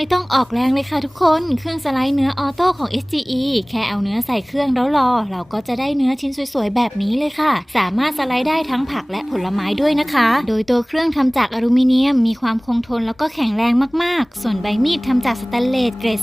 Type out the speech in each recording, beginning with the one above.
ไม่ต้องออกแรงเลยค่ะทุกคน เครื่องสไลด์เนื้อออโต้ของ SGE แค่เอาเนื้อใส่เครื่องแล้วรอ เราก็จะได้เนื้อชิ้นสวยๆ แบบนี้เลยค่ะ สามารถสไลด์ได้ทั้งผักและผลไม้ด้วยนะคะ โดยตัวเครื่องทำจากอลูมิเนียม มีความคงทนแล้วก็แข็งแรงมากๆ ส่วนใบมีดทำจากสแตนเลสเกรด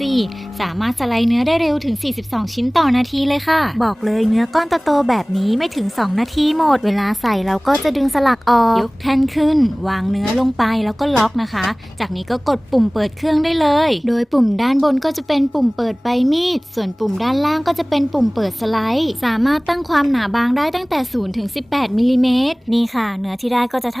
304 สามารถสไลด์เนื้อได้เร็วถึง 42 ชิ้นต่อนาทีเลยค่ะ บอกเลยเนื้อก้อนโตๆแบบนี้ไม่ถึง 2 นาทีหมด เวลาใส่เราก็จะดึงสลักออก ยกแท่นขึ้น วางเนื้อลงไปแล้วก็ล็อกนะคะ จากนี้ก็กดปุ่มเปิดเครื่องได้เลย โดยปุ่มด้านบนก็จะเป็นปุ่มเปิดใบมีด ส่วนปุ่มด้านล่างก็จะเป็นปุ่มเปิดสไลด์ สามารถตั้งความหนาบางได้ตั้งแต่0ถึง18มิลลิเมตรนี่ค่ะ เนื้อที่ได้ก็จะเ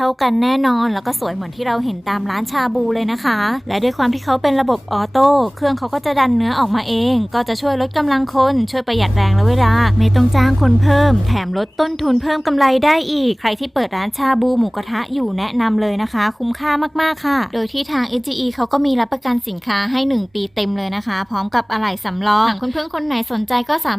ท่ากันแน่นอน แล้วก็สวยเหมือนที่เราเห็นตามร้านชาบูเลยนะคะ และด้วยความที่เขาเป็นระบบออโต้เครื่องเขาก็จะดันเนื้อออกมาเอง ก็จะช่วยลดกำลังคนช่วยประหยัดแรงและเวลา ไม่ต้องจ้างคนเพิ่ม แถมลดต้นทุนเพิ่มกำไรได้อีก ใครที่เปิดร้านชาบูหมูกระทะอยู่แนะนำเลยนะคะ คุ้มค่ามากๆค่ะ โดยที่ทาง SGE เขาก็มีรับประกันสินค้าให้ 1 ปีเต็มเลยนะคะ พร้อมกับอะไหล่สำรองหากเพื่อนๆคนไหนสนใจก็สา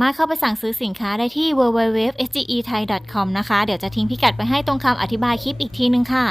มารถเข้าไปสั่งซื้อสินค้าได้ที่ www.sgethai.com นะคะ เดี๋ยวจะทิ้งพิกัดไว้ให้ตรงคำอธิบายคลิปอีกทีนึงค่ะ